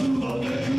出宝贝。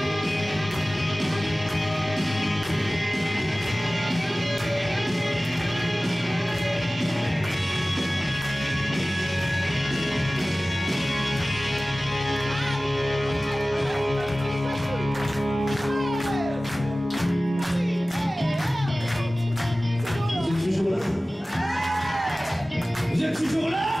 êtes toujours là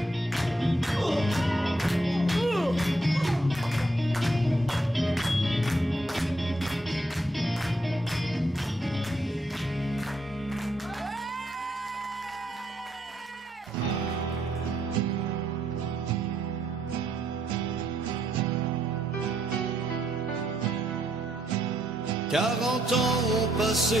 40 ans ont passé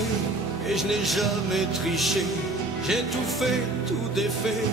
et je n'ai jamais triché. J'ai tout fait, tout défait.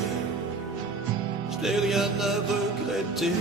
Je n'ai rien à regretter.